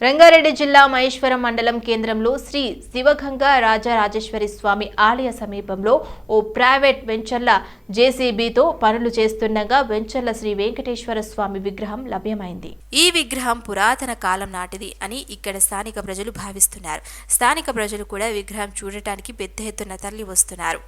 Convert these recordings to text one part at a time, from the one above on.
రంగారెడ్డి జిల్లా మహేశ్వరం మండలం కేంద్రంలో శ్రీ శివగంగా రాజరాజేశ్వరి స్వామి ఆలయ సమీపంలో ఓ ప్రైవేట్ వెంచర్ల జేసీబీతో పనులు చేస్తుండగా వెంచర్ల శ్రీ వెంకటేశ్వర స్వామి విగ్రహం లభ్యమైంది. ఈ విగ్రహం పురాతన కాలం నాటిది అని ఇక్కడ స్థానిక ప్రజలు భావిస్తున్నారు. స్థానిక ప్రజలు కూడా విగ్రహం చూడటానికి పెద్ద ఎత్తున తరలి వస్తున్నారు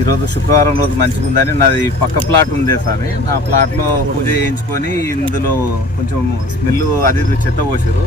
ఈరోజు శుక్రవారం రోజు మంచిగా ఉందని నాది పక్క ప్లాట్ ఉంది సార్ నా ప్లాట్లో పూజ చేయించుకొని ఇందులో కొంచెం స్మెల్ అది ఇది చెత్త పోసారు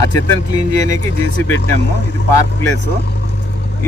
ఆ చెత్తని క్లీన్ చేయడానికి జేసీ పెట్టినాము ఇది పార్క్ ప్లేస్.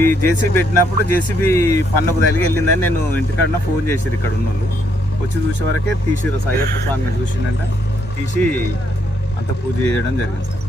ఈ జేసీ పెట్టినప్పుడు జేసీబీ పన్నుకు తగిలి వెళ్ళిందని నేను ఇంటికాడ ఫోన్ చేశారు ఇక్కడ ఉన్న వాళ్ళు వచ్చి చూసే వరకే తీసిరు అయ్యప్ప స్వామిని చూసిందంట తీసి అంత పూజ చేయడం జరిగింది సార్.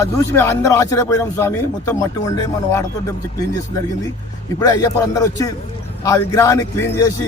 అది చూసి మేము అందరం ఆశ్చర్యపోయినాం స్వామి. మొత్తం మట్టి ఉండే మన వాటర్తో క్లీన్ చేసిన జరిగింది. ఇప్పుడే అయ్యప్పలు అందరూ వచ్చి ఆ విగ్రహాన్ని క్లీన్ చేసి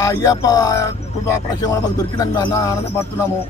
ఆ అయ్యప్ప కృపా ప్రక్షేమం మాకు దొరికిందని మేము అన్న ఆనందపడుతున్నాము.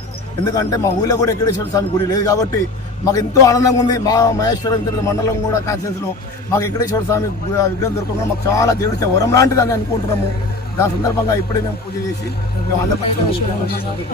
ఎందుకంటే మా ఊళ్ళో కూడా ఎక్కడేశ్వర స్వామి గుడి లేదు కాబట్టి మాకు ఎంతో ఆనందంగా ఉంది. మా మహేశ్వరం తిరుపతి మండలం కూడా కాన్స్టిట్యూన్సీలో మాకు ఎక్కడేశ్వర స్వామి విగ్రహం దొరకకుండా మాకు చాలా దేవుడి వరం లాంటిది అని అనుకుంటున్నాము. దాని సందర్భంగా ఇప్పుడే మేము పూజ చేసి మేము అందరం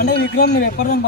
అంటే విగ్రహం ఎప్పటిదని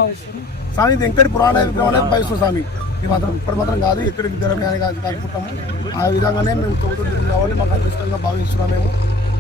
స్వామి ఇది వెంకటి పురాణ విగ్రహం భావిస్తాం స్వామి. ఇది మాత్రం ఇప్పుడు మాత్రం కాదు ఎక్కడి విగ్రహం అనుకుంటాము ఆ విధంగానే మేము చదువుతుంటుంది కాబట్టి మాకు అదృష్టంగా భావిస్తున్నాం మేము.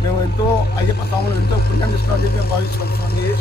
మేము ఎంతో అయ్యప్ప స్వాములు ఎంతో పుణ్యం ఇస్తున్నామని చెప్పి మేము భావిస్తున్నాం స్వామి ఏ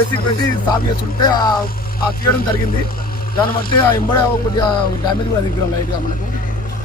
ఏసీ పెట్టి సాగు చేస్తుంటే ఆ- ఆ తీయడం జరిగింది. దాన్ని బట్టి ఆ ఎంబడే కొద్దిగా డ్యామేజ్ కూడా విగ్రహం లైట్గా మనకు.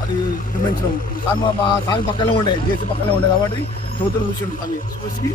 అది నిర్మించడం. స్వామి మా స్వామి పక్కనే ఉండే జేసీ పక్కనే ఉండే కాబట్టి చదువుతులు చూసిండు స్వామి చూసి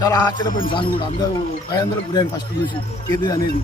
చాలా ఆశ్చర్యపోయింది స్వామి కూడా. అందరూ భయందరూ గురైంది ఫస్ట్ చూసి ఏది అనేది.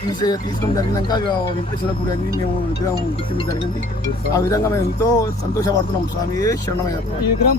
తీసే తీసుకోవడం జరిగినాక ఇక వెంకటేశ్వర గుడి అని మేము విగ్రహం గుర్తింపు జరిగింది. ఆ విధంగా మేము ఎంతో సంతోషపడుతున్నాం స్వామి శరణమయ్య ఈ విగ్రహం